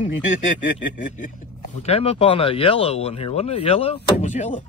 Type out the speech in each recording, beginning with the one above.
it We came up on a yellow one here, wasn't it yellow? It was yellow.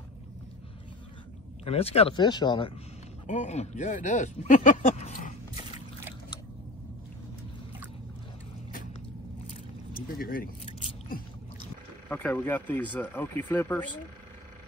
And it's got a fish on it. Uh-uh. Yeah, it does. you better get ready. Okay, we got these uh, Okie flippers.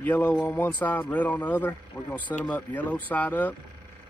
Yellow on one side, red on the other. We're gonna set them up yellow side up.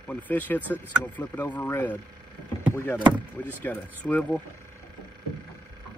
When the fish hits it, it's gonna flip it over red. We got a, we just got a swivel,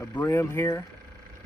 a brim here.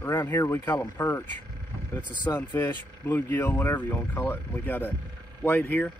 Around here we call them perch. But it's a sunfish, bluegill, whatever you wanna call it. We got a weight here.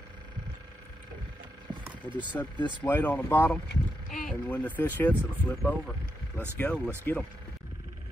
We'll just set this weight on the bottom. And when the fish hits, it'll flip over. Let's go, let's get them.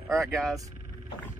All right, guys,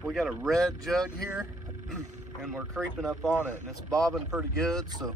we got a red jug here and we're creeping up on it and it's bobbing pretty good so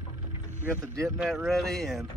we got the dip net ready and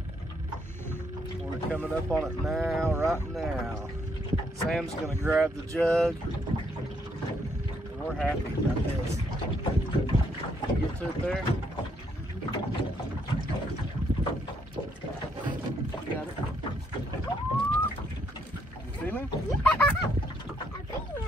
we're coming up on it now right now sam's gonna grab the jug. And we're happy about this. You get to it there? Got it. See me? I think you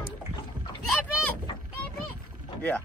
got it you feeling yeah.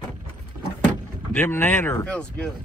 Dim natter. feels good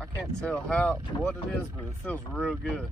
I can't tell how what it is, but it feels real good.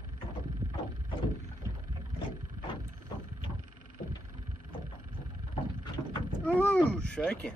Ooh, shaking.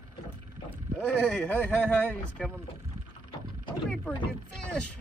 Hey, hey, hey, hey, he's coming. That'll be a pretty good fish.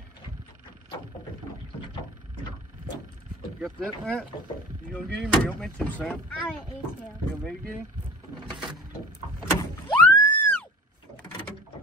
You got that, Matt? You gonna get him or you want me to, Sam? I want you to. You want me to get him?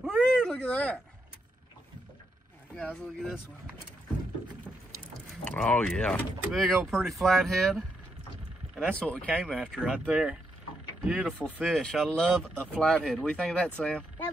Woo, look at that. Guys, look at this one. Oh yeah. Big old pretty flathead. And that's what we came after right there. Beautiful fish. I love a flathead. What do you think of that, Sam? Now,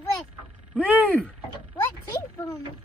Woo! what keep them?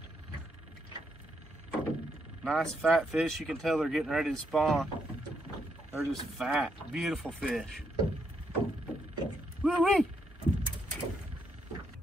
Nice fat fish. You can tell they're getting ready to spawn. They're just fat. Beautiful fish. Woo wee!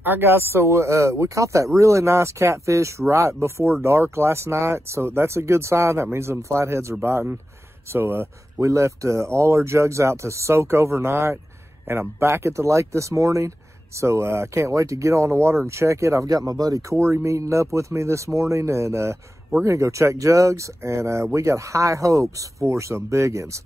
All right, guys. So uh, we caught that really nice catfish right before dark last night. So that's a good sign. That means them flatheads are biting. So uh, we left uh, all our jugs out to soak overnight. And I'm back at the lake this morning. So uh, I can't wait to get on the water and check it. I've got my buddy Corey meeting up with me this morning. And uh, we're going to go check jugs. And uh, we got high hopes for some big ones.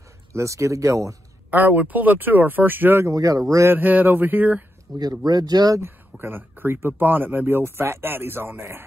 Let's get it going. All right, we pulled up to our first jug and we got a red head over here. We got a red jug. We're gonna creep up on it. Maybe old fat daddy's on there.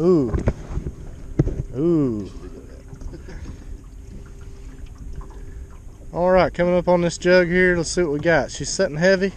Ooh. Ooh. All right, coming up on this jug here. Let's see what we got. She's sitting heavy.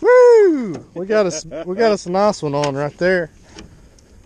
Woo! We got us we got us a nice one on right there.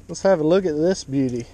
Let's have a look at this beauty.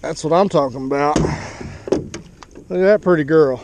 That's what I'm talking about. Look at that pretty girl.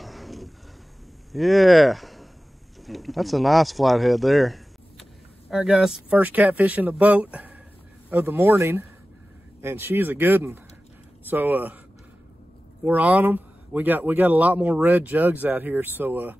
Yeah. That's a nice flathead there. All right, guys, first catfish in the boat of the morning, and she's a good one. So uh, we're on them. We got we got a lot more red jugs out here, so uh,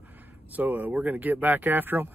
so uh, we're gonna get back after them.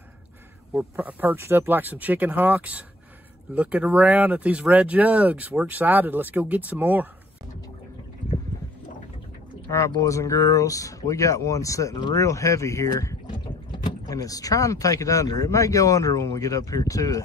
We're perched up like some chicken hawks, looking around at these red jugs. We're excited. Let's go get some more. All right, boys and girls, we got one sitting real heavy here, and it's trying to take it under. It may go under when we get up here to it,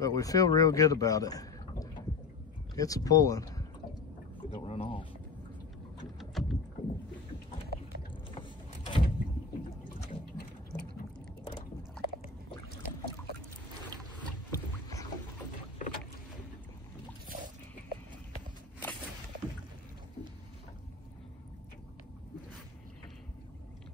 but we feel real good about it. It's pulling.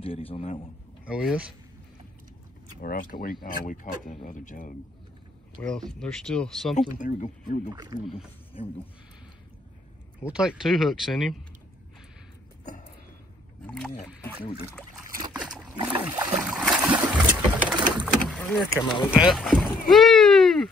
Pull jetties on that one. Oh, is? Or else we, uh, we caught that other jug. Well, there's still Oh, something. there we go. Here we go. Here we go. There we go. We'll take two hooks in him. Yeah. There we go. Yeah, come out with that. Woo!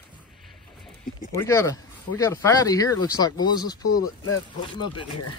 We got a we got a fatty here. It looks like boys. Let's pull it. That put him up in here.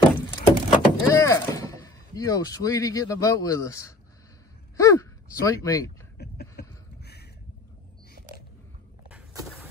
Yeah, old sweetie, get in the boat with us. Whew, sweet meat.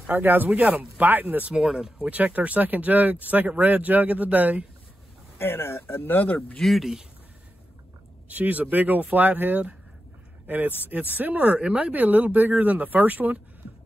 All right, guys, we got them biting this morning. We checked our second jug, second red jug of the day, and uh, another beauty. She's a big old flathead and it's it's similar. It may be a little bigger than the first one,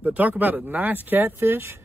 but talk about a nice catfish.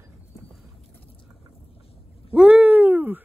Woo!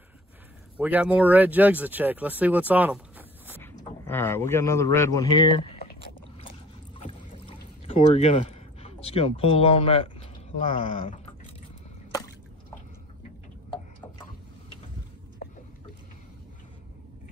We got more red jugs to check. Let's see what's on them. All right, we got another red one here. Corey gonna just gonna pull on that line.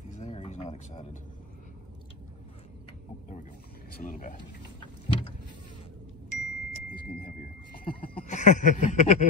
He's there. He's not excited. Oh, there we go. It's a little guy. He's getting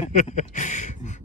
heavier.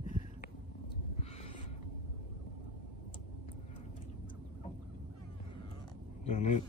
And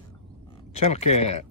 Channel cat.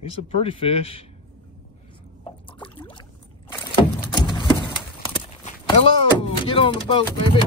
He's a pretty fish. Hello, get on the boat, baby.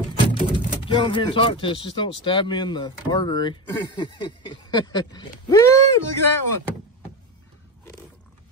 Get on here and talk to us. Just don't stab me in the artery. Woo, look at that one.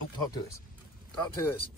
Oh, talk to us. Talk to us.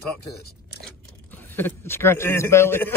Talk to us. Scratching his belly.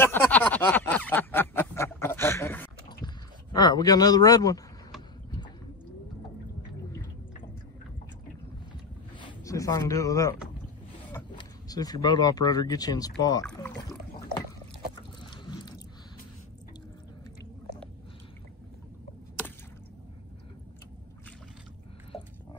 All right, we got another red one. If I can do it without. See if your boat operator gets you in spot.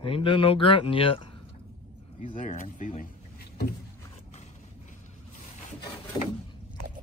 Ain't doing no grunting yet. He's there. I'm feeling.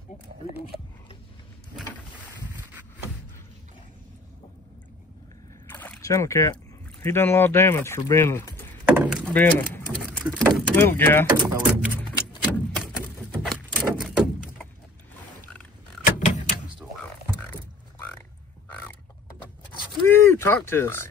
Oh, there he goes. Channel cat. He done a lot of damage for being a being a little guy. He's still. Woo, talk to us.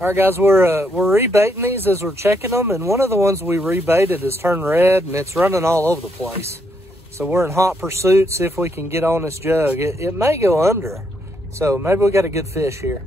All right, guys, we're uh, we're rebaiting these as we're checking them, and one of the ones we rebaited has turned red, and it's running all over the place. So we're in hot pursuit, see if we can get on this jug. It, it may go under, so maybe we got a good fish here.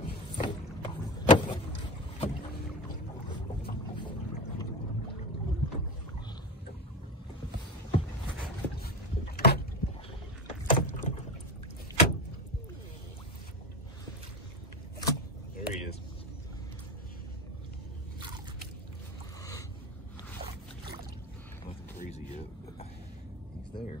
There.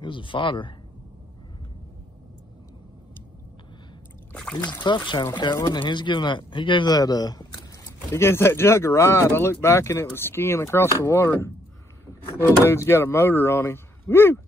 He was a fodder. He's a tough channel cat, wasn't he? He's giving that. He gave that. Uh, he gave that jug a ride. I looked back and it was skiing across the water. Little dude's got a motor on him. Woo!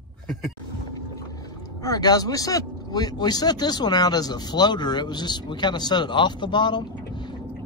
All right, guys, we set we we set this one out as a floater. It was just we kind of set it off the bottom,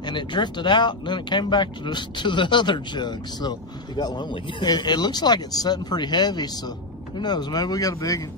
and it drifted out, and then it came back to the, to the other jug. So He got lonely. it, it looks like it's setting pretty heavy, so who knows? Maybe we got a big one.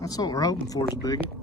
That's what we're hoping for is a big one.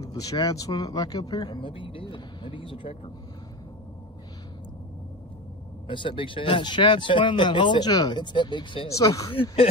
Did the shad swim it back up here? Or maybe he did. Maybe he's a tractor. That's that big shad. That shad swam that whole It's jug. It's that big shad. So,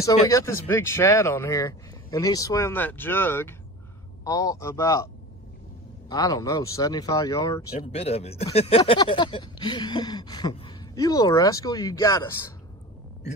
so we got this big shad on here, and he swam that jug all about, I don't know, 75 yards. every bit of it. You little rascal, you got us.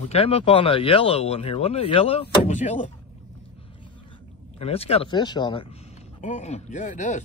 We came up on a yellow one here, wasn't it yellow? It was yellow. And it's got a fish on it. Uh-uh. Yeah, it does.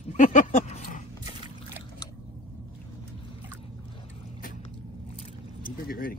get ready.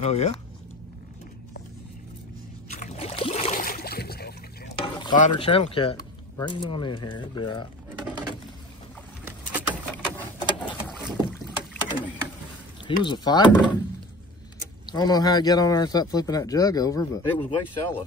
Oh, yeah? Spider channel cat. Bring him on in here. It'll be all right. He was a fire. I don't know how I got on there without flipping that jug over, but... It was way shallow.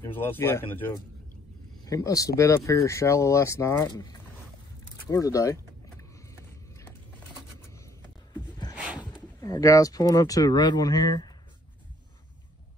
There was a lot of slack yeah. in the jug. He must have been up here shallow last night and, or today. Right, guys, pulling up to a red one here.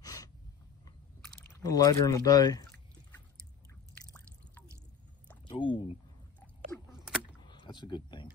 A little later in the day. Ooh. That's a good thing.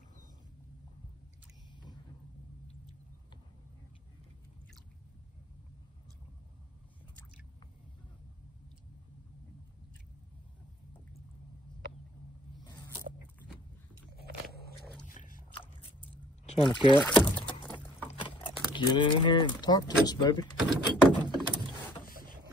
Channel cat. Get in here and talk to us, baby.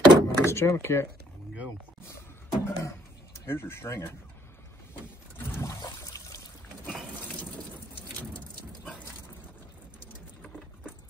Nice channel cat. Go. Here's your stringer.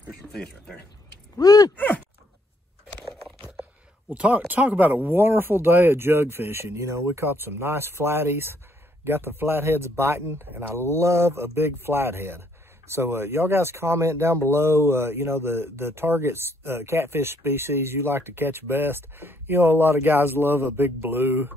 There's some fish right there. Woo! Well, talk talk about a wonderful day of jug fishing. You know, we caught some nice flatties, got the flatheads biting, and I love a big flathead. So uh, y'all guys comment down below, uh, you know, the, the targets, uh, catfish species you like to catch best. You know, a lot of guys love a big blue.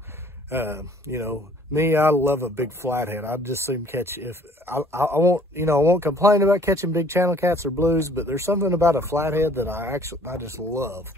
Uh, you know, me, I love a big flathead. I'd just seem catch if I, I, I won't, you know, I won't complain about catching big channel cats or blues, but there's something about a flathead that I actually, I just love.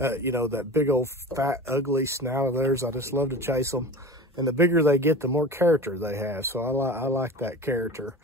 Uh, you know, that big old fat, ugly snout of theirs. I just love to chase them. And the bigger they get, the more character they have. So I like, I like that character.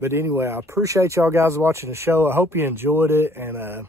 But anyway, I appreciate y'all guys watching the show. I hope you enjoyed it. And, uh,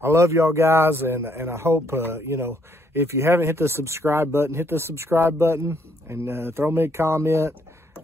I love y'all guys. And, and I hope, uh, you know, if you haven't hit the subscribe button, hit the subscribe button and, uh, throw me a comment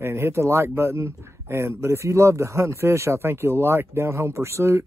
and hit the like button. And, but if you love to hunt and fish, I think you'll like Down Home Pursuit.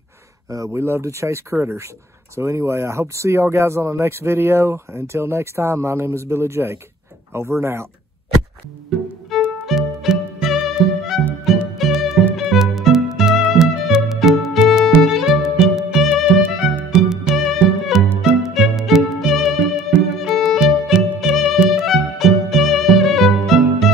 Uh, we love to chase critters. So anyway, I hope to see y'all guys on the next video. Until next time, my name is Billy Jake. Over and out.